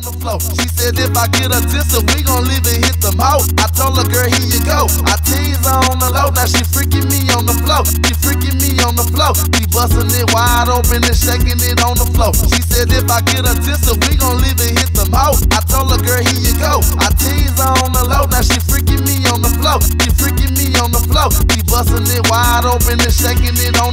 on the floor. She said if I get a tissue, we gon' leave and hit the mouth. I told her, girl, here you go. I tease her on the low, now she freaking me on the floor. She freaking me on the floor. She bustin' it wide open and shaking it on the floor. She said if I get a tissue, we gon' leave and hit the mouth. I told her, girl, here you go. I tease her on the low, now she freaking me on the floor. She freaking me on the floor. She bustin' it wide open and shaking it on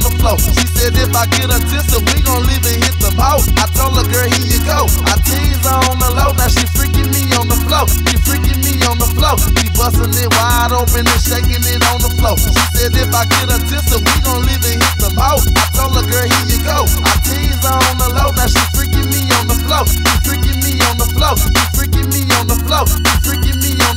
the floor. She said if I get a tissue, we gon' leave and hit the mouth. I told her, girl, here you go. I tease her on the low, now she freaking me on the floor. She freaking me on the floor. She bustin' it wide open and shaking it on the floor. She said if I get a tissue, we gon' leave and hit the mouth. I told her, girl, here you go. I tease her on the low, now she freaking me on the floor. She freaking me on the floor. She freaking me on the floor. She freaking me on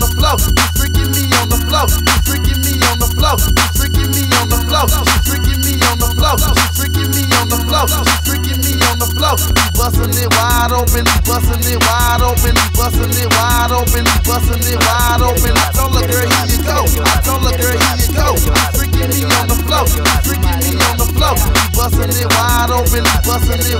the floor. She freaking me on the floor. She freaking me on the floor. She freaking me floor. She freaking me on the floor. She freaking me on the floor. She freaking me on the floor. She bustin' it wide open. She bustin' it wide open. She bustin' it wide open. She bustin' it wide open. I told her, girl, here you go. I told her, girl, here you go. She freaking me on the floor. She freaking me on the floor. She bustin' it wide open. She bustin' it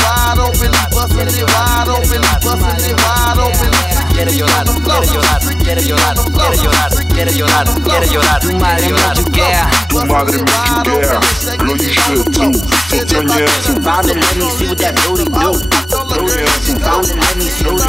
wide open. She bustin' it wide open. She bustin' it wide open quieres llorar, quieres llorar, quieres llorar, quieres llorar, quieres llorar, quieres llorar, tu madre me chuquea, tu madre me chuquea, no you should too, so turn your let me see what that booty do. Turn your ass Found around. it, let me see what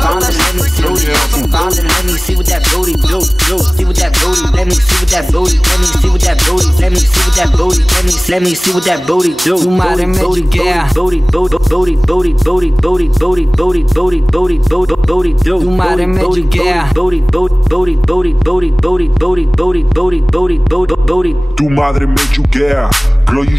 Found it, let me see what Found it, let me see what that booty do. Do, see what that booty. Let me see what that booty. Let me see what that booty. Let me see what that booty. Let me let me see what that booty do. Tu madre made you gare. Booty, booty, booty, booty, booty, booty, booty, booty, booty, booty, booty, booty do. Tu madre made you gare. Booty, booty, booty, booty, booty, booty, booty, booty, booty, booty, booty, booty. Tu madre made you gare. Girl, you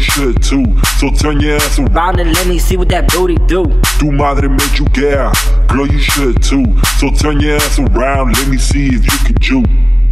should too. So turn your ass around. It, let me see what that booty do. Tu madre made you gare. Girl, you should too. So turn your ass around. Let me see if you can juke.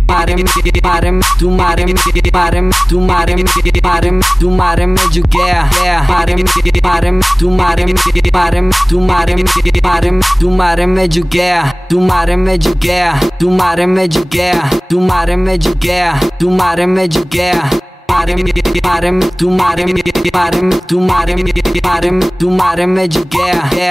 madre, madre, tu madre, madre, tu madre, madre, tu madre made you yeah. Madre, madre, tu madre, madre, tu madre, madre, tu madre made you gare, tu madre made you gare, tu madre made you gare, tu madre made you gare, tu madre made you gare. मारे मारे तू मारे मारे तू मारे मारे तू मारे में जो गया है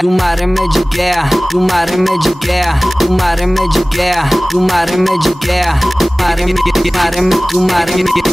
तुम्हारे में जो गया तुम्हारे में जो गया तुम्हारे में जो गया तुम्हारे में जो गया मारे मारे तू मारे मारे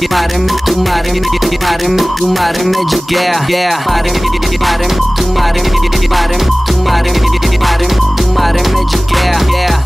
तू मारे मारे तू मारे में जो गया गया मारे मारे तू मारे मारे तू मारे मारे तू मारे में जो गया गया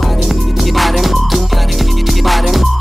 मारे मारे मेरे बारे में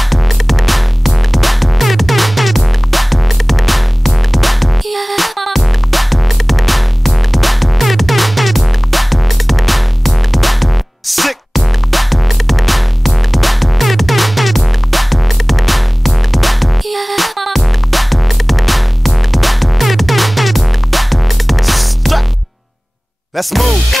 Let's move.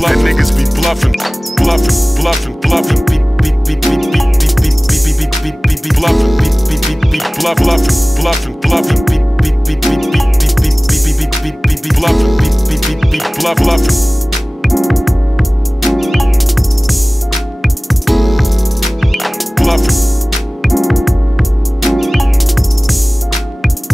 That niggas be bluffing, bluffing, bluffing, bluffing, beep, beep, beep, beep, beep, beep, beep, beep, beep, beep, beep, beep, beep, bluffing, beep, beep, beep, beep, bluff, bluffing, bluffing, bluffing, beep, beep, beep, beep, beep, beep, beep, beep, beep, beep, beep, beep, beep, bluffing, beep, beep, beep, beep, bluff. Bluffing.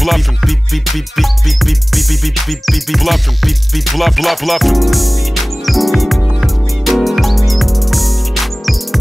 Bluffing, beep, beep, beep, beep, beep, beep, beep, beep, beep, beep, beep, beep, bluffing, beep, beep, bluff, bluff, bluffing.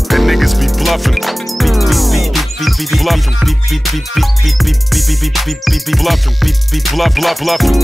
That niggas be bluffing. Beep, beep, beep, beep, beep, beep, bluffing. Beep, beep, beep, beep, beep, beep, beep, beep, beep, beep, beep, bluffing. Beep, beep, bluff, bluff, bluffing.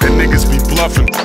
That niggas be bluffing.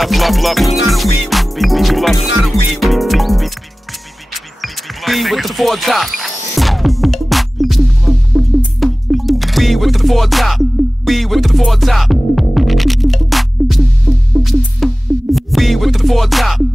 Bluff, bluff, bluffing. We with the four top. We with the four top. We with the four top. We with the four top.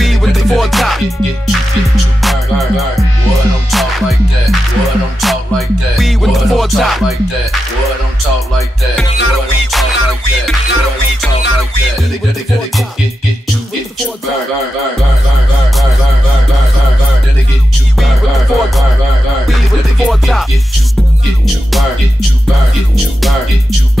that. Boy, don't talk like that. Boy, don't talk like that. Boy, don't talk like that. Get it, get it, get get you, get you, burn, burn, burn, burn, burn, burn, burn, burn, burn, burn, burn, burn. Get it, get you, burn, burn, burn, burn, burn, burn. Get it, get it, get you, get you, burn, get you, burn, get you, burn, get you, burn.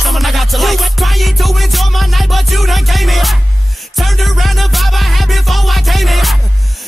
like someone I got to like. You were trying to enjoy my night, but you done came in. Turned around the vibe I had before I came in.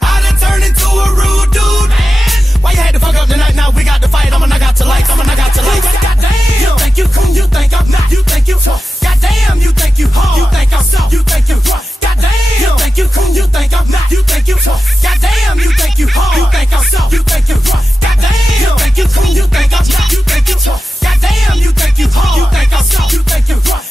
I done turned into a rude dude. Why you had to fuck up tonight? Now we got to fight. I'm a I got to like. I'm a I got to like. Goddamn, you think you cool? You think I'm not? You think you tough? Goddamn, you think you hard? You think I'm soft? You think you rough? Goddamn, you think you cool? You think I'm not? You think you tough?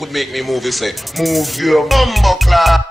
could make me move, he say, move your bumbo clap.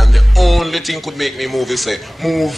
And the only thing could make me move, he say, move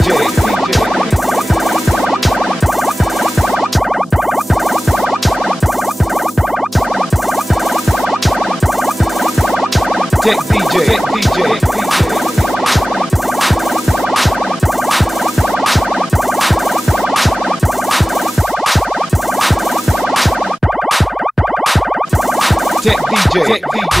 DJ, DJ,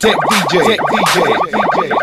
Tech DJ, DJ, DJ, DJ.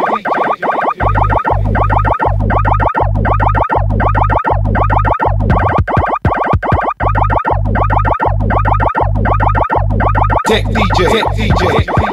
Tech DJ, Tech DJ.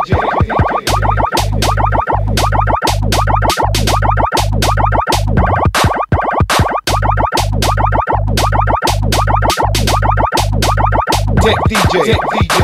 Tech DJ. Tech DJ.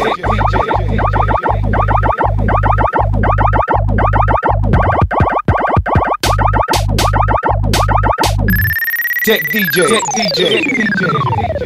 Tech DJ. Tech DJ. Tech DJ. Tech DJ.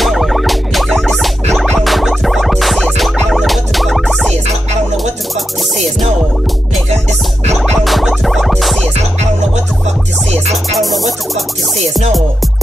fuck this is. No, nigga, this is. I don't know what the fuck this is. I don't know what the fuck this is. I don't know what the fuck this is. No,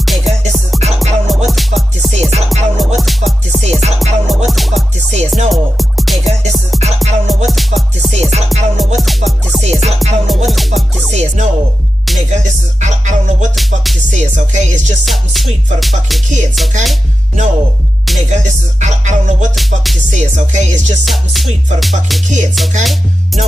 nigga, this is. I I don't know what the fuck this is. I I don't know what the fuck this is. I I don't know what the fuck this is. No, nigga, this is. I I don't know what the fuck this is. I I don't know what the fuck this is. I, I don't know what the fuck this is. No. Nigga, this is I, I don't know what the fuck this is, okay? It's just something sweet for the fucking kids, okay? No, nigga, this is I, I don't know what the fuck this is, okay? It's just something sweet for the fucking kids, okay? No,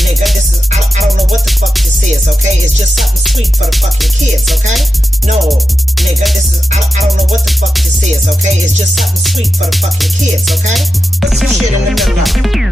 nigga, this is I, I don't know what the fuck this is, okay? It's just something sweet for the fucking kids, okay? No, nigga, this is I, I don't know what the fuck this is, okay? It's just something sweet for the fucking kids, okay? Put some shit in the middle.